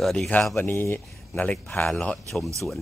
สวัสดีครับวันนี้นาเล็กพาเลาะชมสวน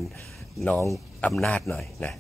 น้องอำนาจหน่อยนะ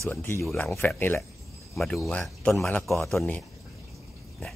สวนที่อยู่หลังแฟดนี่แหละ มาดูว่าต้นมะละกอต้นนี้นะ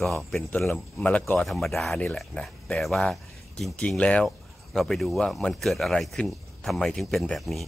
ก็เป็นต้นมะละกอธรรมดานี่แหละนะแต่ว่าจริงๆแล้วเราไปดูว่ามันเกิดอะไรขึ้นทำไมถึงเป็นแบบนี้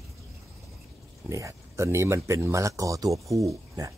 เนี่ยต้นนี้มันเป็นมะละกอตัวผู้นะ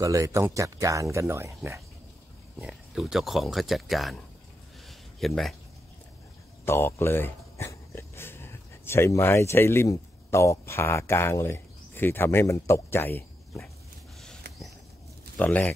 ก็เลยต้องจัดการกันหน่อยนะเนี่ยดูเจ้าของเขาจัดการ เห็นไหมตอกเลย ใช้ไม้ใช้ลิ่มตอกผ่ากลางเลย คือทำให้มันตกใจนะตอนแรก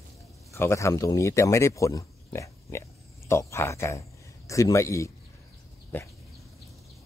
เขาก็ทำตรงนี้แต่ไม่ได้ผลนะเนี่ยตอกผ่ากลางขึ้นมาอีกนะ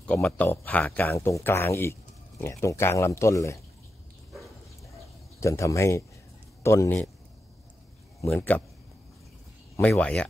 ก็มาตอกผ่ากลางตรงกลางอีกเนี่ยตรงกลางลำต้นเลย จนทำให้ต้นนี้เหมือนกับไม่ไหวอะ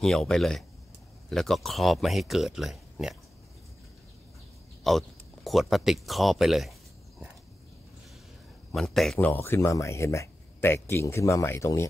เหี่ยวไปเลย แล้วก็ครอบไม่ให้เกิดเลยเนี่ยเอาขวดพลาสติกครอบไปเลย มันแตกหน่อขึ้นมาใหม่เห็นไหมแตกกิ่งขึ้นมาใหม่ตรงนี้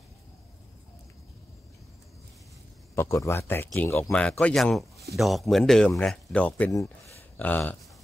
ปรากฏว่าแตกกิ่งออกมาก็ยังดอกเหมือนเดิมนะดอกเป็นเ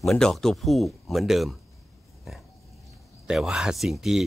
เหมือนดอกตัวผู้เหมือนเดิมนะแต่ว่าสิ่งที่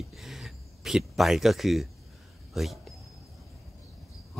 ผิดไปก็คือเฮ้ย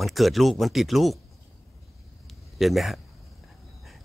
มันเกิดลูกมันติดลูก เห็นไหมฮะ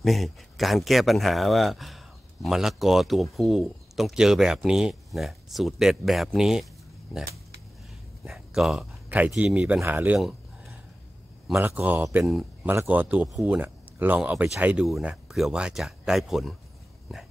นี่การแก้ปัญหาว่ามะละกอตัวผู้ต้องเจอแบบนี้นะสูตรเด็ดแบบนี้นะนะก็ใครที่มีปัญหาเรื่องมะละกอเป็นมะละกอตัวผู้นะ่ะลองเอาไปใช้ดูนะเผื่อว่าจะได้ผลนะ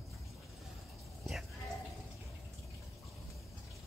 เนี่ย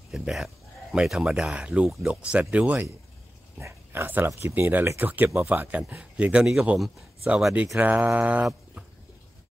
เห็นไหมฮะไม่ธรรมดาลูกดกซะด้วย สำหรับคลิปนี้นะเลยก็เก็บมาฝากกัน เพียงเท่านี้ก็ผม สวัสดีครับ